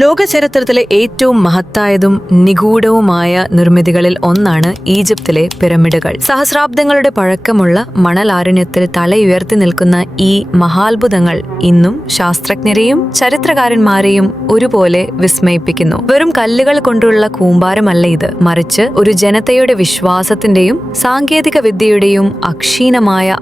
ലോക ചരിത്രത്തിലെ ഏറ്റവും മഹത്തായതും നിഗൂഢവുമായ നിർമ്മിതികളിൽ ഒന്നാണ് ഈജിപ്തിലെ പിരമിഡുകൾ. സഹസ്രാബ്ദങ്ങളുടെ പഴക്കമുള്ള മണലാരണ്യത്തിൽ തലയുയർത്തി നിൽക്കുന്ന ഈ മഹാത്ഭുതങ്ങൾ ഇന്നും ശാസ്ത്രജ്ഞരെയും ചരിത്രകാരന്മാരെയും ഒരുപോലെ വിസ്മയിപ്പിക്കുന്നു. വെറും കല്ലുകൾ കൊണ്ടുള്ള കൂമ്പാരമല്ല ഇത്. മറിച്ച് ഒരു ജനതയുടെ വിശ്വാസത്തിന്റെയും സാങ്കേതിക വിദ്യയുടെയും അക്ഷീണമായ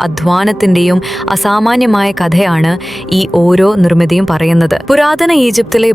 അധ്വാനത്തിന്റെയും അസാമാന്യമായ കഥയാണ് ഈ ഓരോ നിർമ്മിതിയും പറയുന്നത്. പുരാതന ഈജിപ്തിലെ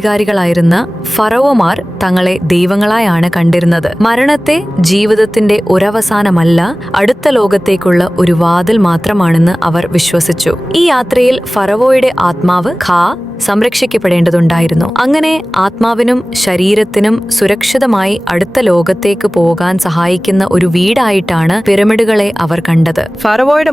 ഭരണാധികാരികളായിരുന്ന ഫറവോമാർ തങ്ങളെ ദൈവങ്ങളായാണ് കണ്ടിരുന്നത്. മരണത്തെ ജീവിതത്തിന്റെ ഒരവസാനമല്ല അടുത്ത ലോകത്തേക്കുള്ള ഒരു വാതിൽ മാത്രമാണെന്ന് അവർ വിശ്വസിച്ചു. ഈ യാത്രയിൽ ഫറവോയുടെ ആത്മാവ് ഖാ സംരക്ഷിക്കപ്പെടേണ്ടതുണ്ടായിരുന്നു. അങ്ങനെ ആത്മാവിനും ശരീരത്തിനും സുരക്ഷിതമായി അടുത്ത ലോകത്തേക്ക് പോകാൻ സഹായിക്കുന്ന ഒരു വീടായിട്ടാണ് പിരമിഡുകളെ അവർ കണ്ടത്. ഫറവോയുടെ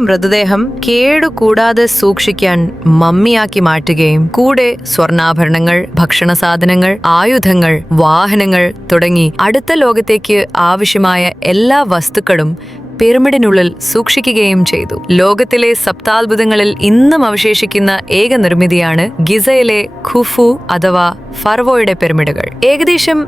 മൃതദേഹം കേടുകൂടാതെ സൂക്ഷിക്കാൻ മമ്മിയാക്കി മാറ്റുകയും കൂടെ സ്വർണാഭരണങ്ങൾ ഭക്ഷണ സാധനങ്ങൾ ആയുധങ്ങൾ വാഹനങ്ങൾ തുടങ്ങി അടുത്ത ലോകത്തേക്ക് ആവശ്യമായ എല്ലാ വസ്തുക്കളും പിരമിഡിനുള്ളിൽ സൂക്ഷിക്കുകയും ചെയ്തു. ലോകത്തിലെ സപ്താത്ഭുതങ്ങളിൽ ഇന്നും അവശേഷിക്കുന്ന ഏക നിർമ്മിതിയാണ് ഗിസയിലെ ഖുഫു അഥവാ ഫർവോയുടെ പിരമിഡുകൾ. ഏകദേശം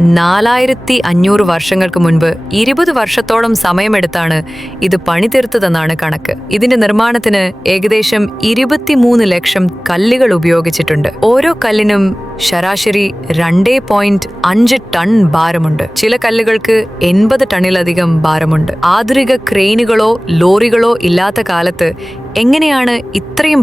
നാലായിരത്തി അഞ്ഞൂറ് വർഷങ്ങൾക്ക് മുൻപ് ഇരുപത് വർഷത്തോളം സമയമെടുത്താണ് ഇത് പണിതീർത്തതെന്നാണ് കണക്ക്. ഇതിന്റെ നിർമ്മാണത്തിന് ഏകദേശം ഇരുപത്തിമൂന്ന് ലക്ഷം കല്ലുകൾ ഉപയോഗിച്ചിട്ടുണ്ട്. ഓരോ കല്ലിനും ശരാശരി രണ്ടേ പോയിന്റ് അഞ്ച് ടൺ ഭാരമുണ്ട്. ചില കല്ലുകൾക്ക് എൺപത് ടണ്ണിലധികം ഭാരമുണ്ട്. ആധുനിക ക്രെയിനുകളോ ലോറികളോ ഇല്ലാത്ത കാലത്ത് എങ്ങനെയാണ് ഇത്രയും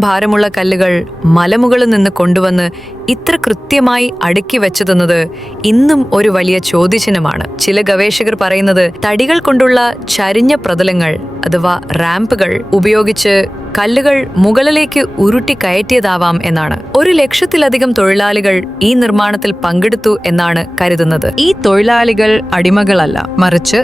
ഭാരമുള്ള കല്ലുകൾ മലമുകളിൽ നിന്ന് കൊണ്ടുവന്ന് ഇത്ര കൃത്യമായി അടുക്കി വെച്ചതെന്നത് ഇന്നും ഒരു വലിയ ചോദ്യചിഹ്നമാണ്. ചില ഗവേഷകർ പറയുന്നത് തടികൾ കൊണ്ടുള്ള ചരിഞ്ഞ പ്രതലങ്ങൾ അഥവാ റാമ്പുകൾ ഉപയോഗിച്ച് കല്ലുകൾ മുകളിലേക്ക് ഉരുട്ടി കയറ്റിയതാവാം എന്നാണ്. ഒരു ലക്ഷത്തിലധികം തൊഴിലാളികൾ ഈ നിർമ്മാണത്തിൽ പങ്കെടുത്തു എന്നാണ് കരുതുന്നത്. ഈ തൊഴിലാളികൾ അടിമകളല്ല. മറിച്ച്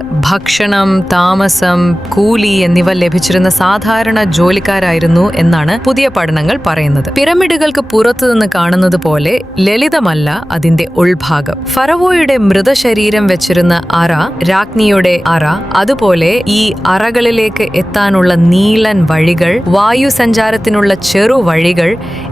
ഭക്ഷണം താമസം കൂലി എന്നിവ ലഭിച്ചിരുന്ന സാധാരണ ജോലിക്കാരായിരുന്നു എന്നാണ് പുതിയ പഠനങ്ങൾ പറയുന്നത്. പിരമിഡുകൾക്ക് പുറത്തുനിന്ന് കാണുന്നത് പോലെ ലളിതമല്ല അതിന്റെ ഉൾഭാഗം. ഫറവോയുടെ മൃതശരീരം വെച്ചിരുന്ന അറ രാജ്ഞിയുടെ അറ അതുപോലെ ഈ അറകളിലേക്ക് എത്താനുള്ള നീലൻ വഴികൾ വായു സഞ്ചാരത്തിനുള്ള ചെറു വഴികൾ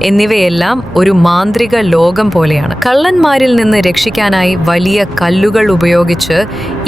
എന്നിവയെല്ലാം ഒരു മാന്ത്രിക ലോകം പോലെയാണ്. കള്ളന്മാരിൽ നിന്ന് രക്ഷിക്കാനായി വലിയ കല്ലുകൾ ഉപയോഗിച്ച്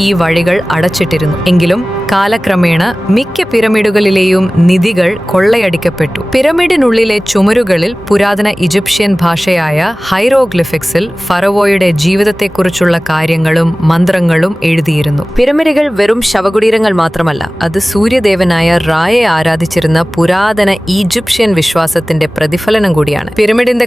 ഈ വഴികൾ അടച്ചിട്ടിരുന്നു. എങ്കിലും കാലക്രമേണ മിക്ക പിരമിഡുകളിലെയും നിധികൾ കൊള്ളയടിക്കപ്പെട്ടു. പിരമിഡിനുള്ളിലെ ചുമരുകളിൽ പുരാതന ഈജിപ്ഷ്യൻ ഭാഷയായ ഹൈറോഗ്ലിഫിക്സിൽ ഫറവോയുടെ ജീവിതത്തെക്കുറിച്ചുള്ള കാര്യങ്ങളും മന്ത്രങ്ങളും എഴുതിയിരുന്നു. പിരമിഡുകൾ വെറും ശവകുടീരങ്ങൾ മാത്രമല്ല അത് സൂര്യദേവനായ റായെ ആരാധിച്ചിരുന്ന പുരാതന ഈജിപ്ഷ്യൻ വിശ്വാസത്തിന്റെ പ്രതിഫലനം കൂടിയാണ്. പിരമിഡിന്റെ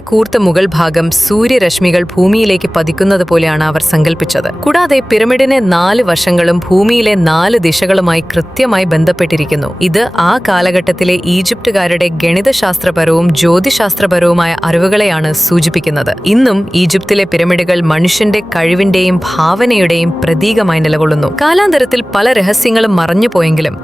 കൂർത്ത മുകൾ ഭാഗം സൂര്യരശ്മികൾ ഭൂമിയിലേക്ക് പതിക്കുന്നത് പോലെയാണ് അവർ സങ്കല്പിച്ചത് കൂടാതെ പിരമിഡിനെ നാല് വശങ്ങളും ഭൂമിയിലെ നാല് ദിശകളുമായി കൃത്യമായി ബന്ധപ്പെട്ടിരിക്കുന്നു. ഇത് ആ കാലഘട്ടത്തിലെ ഈജിപ്തുകാരുടെ ഗണിതശാസ്ത്രപരവും ജ്യോതിശാസ്ത്രപരവുമായ അറിവുകളെയാണ് സൂചിപ്പിക്കുന്നത്. ഇന്നും ഈജിപ്തിലെ പിരമിഡുകൾ മനുഷ്യന്റെ കഴിവിന്റെയും ഭാവനയുടെയും പ്രതീകമായി നിലകൊള്ളുന്നു. കാലാന്തരത്തിൽ പല രഹസ്യങ്ങളും മറഞ്ഞുപോയെങ്കിലും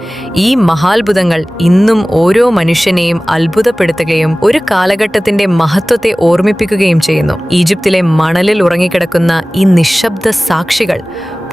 ഈ മഹാത്ഭുതങ്ങൾ ഇന്നും ഓരോ മനുഷ്യനെയും അത്ഭുതപ്പെടുത്തുകയും ഒരു കാലഘട്ടത്തിന്റെ മഹത്വത്തെ ഓർമ്മിപ്പിക്കുകയും ചെയ്യുന്നു. ഈജിപ്തിലെ മണലിൽ ഉറങ്ങിക്കിടക്കുന്ന ഈ നിശബ്ദ സാക്ഷികൾ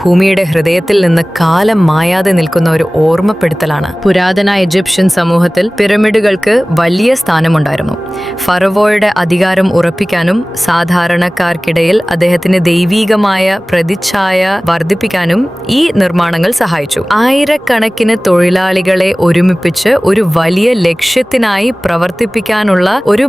ഭൂമിയുടെ ഹൃദയത്തിൽ നിന്ന് കാലം മായാതെ നിൽക്കുന്ന ഒരു ഓർമ്മപ്പെടുത്തലാണ്. പുരാതന ഈജിപ്ഷ്യൻ സമൂഹത്തിൽ പിരമിഡുകൾക്ക് വലിയ സ്ഥാനമുണ്ടായിരുന്നു. ഫറവോയുടെ അധികാരം ഉറപ്പിക്കാനും സാധാരണക്കാർക്കിടയിൽ അദ്ദേഹത്തിന് ദൈവീകമായ പ്രതിച്ഛായ വർദ്ധിപ്പിക്കാനും ഈ നിർമ്മാണങ്ങൾ സഹായിച്ചു. ആയിരക്കണക്കിന് തൊഴിലാളികളെ ഒരുമിപ്പിച്ച് ഒരു വലിയ ലക്ഷ്യത്തിനായി പ്രവർത്തിപ്പിക്കാനുള്ള ഒരു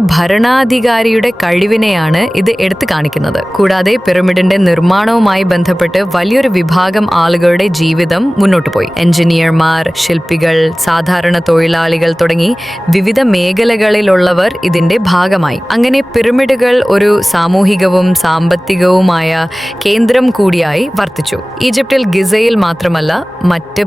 ഭരണാധികാരിയുടെ കഴിവിനെയാണ് ഇത് എടുത്തു കാണിക്കുന്നത്. കൂടാതെ പിരമിഡിന്റെ നിർമ്മാണവുമായി ബന്ധപ്പെട്ട് വലിയൊരു വിഭാഗം ആളുകളുടെ ജീവിതം മുന്നോട്ട് പോയി. എഞ്ചിനീയർമാർ ശില്പികൾ സാധാരണ തൊഴിലാളികൾ തുടങ്ങി വിവിധ മേഖലകളിലുള്ളവർ ഇതിന്റെ ഭാഗമായി. അങ്ങനെ പിരമിഡുകൾ ഒരു സാമൂഹികവും സാമ്പത്തികവുമായ കേന്ദ്രം കൂടിയായി വർത്തിച്ചു. ഈജിപ്തിൽ ഗിസയിൽ മാത്രമല്ല മറ്റ്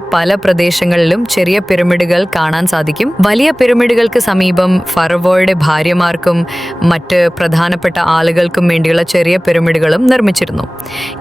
പല പ്രദേശങ്ങളിലും ചെറിയ പിരമിഡുകൾ കാണാൻ സാധിക്കും. വലിയ പിരമിഡുകൾക്ക് സമീപം ഫറവോയുടെ ഭാര്യമാർക്കും മറ്റ് പ്രധാനപ്പെട്ട ആളുകൾക്കും വേണ്ടിയുള്ള ചെറിയ പിരമിഡുകളും നിർമ്മിച്ചിരുന്നു.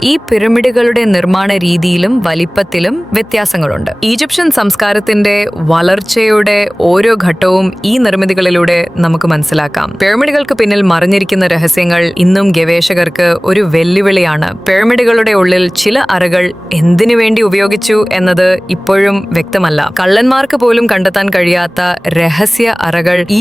ഈ പിരമിഡുകളുടെ നിർമ്മാണം നിർമ്മാണ രീതിയിലും വലിപ്പത്തിലും വ്യത്യാസങ്ങളുണ്ട്. ഈജിപ്ഷ്യൻ സംസ്കാരത്തിന്റെ വളർച്ചയുടെ ഓരോ ഘട്ടവും ഈ നിർമ്മിതികളിലൂടെ നമുക്ക് മനസ്സിലാക്കാം. പിരമിഡുകൾക്ക് പിന്നിൽ മറിഞ്ഞിരിക്കുന്ന രഹസ്യങ്ങൾ ഇന്നും ഗവേഷകർക്ക് ഒരു വെല്ലുവിളിയാണ്. പിരമിഡുകളുടെ ഉള്ളിൽ ചില അറകൾ എന്തിനു വേണ്ടി ഉപയോഗിച്ചു എന്നത് ഇപ്പോഴും വ്യക്തമല്ല. കള്ളന്മാർക്ക് പോലും കണ്ടെത്താൻ കഴിയാത്ത രഹസ്യ അറകൾ ഈ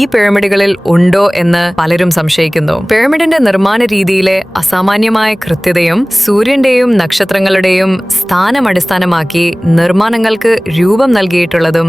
പിരമിഡുകളിൽ ഉണ്ടോ എന്ന് പലരും സംശയിക്കുന്നു. പിരമിഡിന്റെ നിർമ്മാണ രീതിയിലെ അസാമാന്യമായ കൃത്യതയും സൂര്യന്റെയും നക്ഷത്രങ്ങളുടെയും സ്ഥാനം അടിസ്ഥാനമാക്കി നിർമ്മാണങ്ങൾക്ക് രൂപം നൽകിയിട്ടുള്ളതും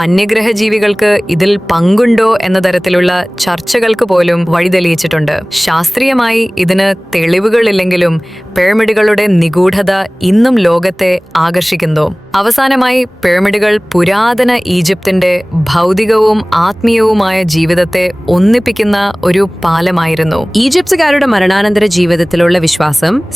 അന്യഗ്രഹ ജീവികൾക്ക് ഇതിൽ പങ്കുണ്ടോ എന്ന തരത്തിലുള്ള ചർച്ചകൾക്ക് പോലും വഴിതെളിയിച്ചിട്ടുണ്ട്. ശാസ്ത്രീയമായി ഇതിന് തെളിവുകളില്ലെങ്കിലും പിരമിഡുകളുടെ നിഗൂഢത ഇന്നും ലോകത്തെ ആകർഷിക്കുന്നു. അവസാനമായി പിരമിഡുകൾ പുരാതന ഈജിപ്തിന്റെ ഭൗതികവും ആത്മീയവുമായ ജീവിതത്തെ ഒന്നിപ്പിക്കുന്ന ഒരു പാലമായിരുന്നു. ഈജിപ്തുകാരുടെ മരണാനന്തര ജീവിതത്തിലുള്ള വിശ്വാസം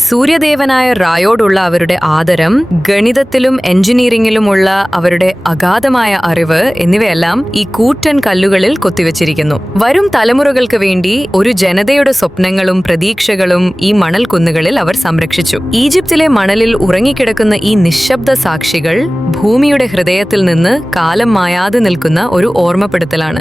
സൂര്യദേവനായ റായോടുള്ള അവരുടെ ആദരം ഗണിതത്തിലും എഞ്ചിനീയറിംഗിലുമുള്ള അവരുടെ അഗാധമായ അറിവ് എന്നിവയെല്ലാം ഈ കൂറ്റൻ കല്ലുകളിൽ കൊത്തിവെച്ചിരിക്കുന്നു. വരും തലമുറകൾക്ക് വേണ്ടി ഒരു ജനതയുടെ സ്വപ്നങ്ങളും പ്രതീക്ഷകളും ഈ മണൽ കുന്നുകളിൽ അവർ സംരക്ഷിച്ചു. ഈജിപ്തിലെ മണലിൽ ഉറങ്ങിക്കിടക്കുന്ന ഈ നിശബ്ദ സാക്ഷികൾ ഭൂമിയുടെ ഹൃദയത്തിൽ നിന്ന് കാലം മായാതെ നിൽക്കുന്ന ഒരു ഓർമ്മപ്പെടുത്തലാണ്.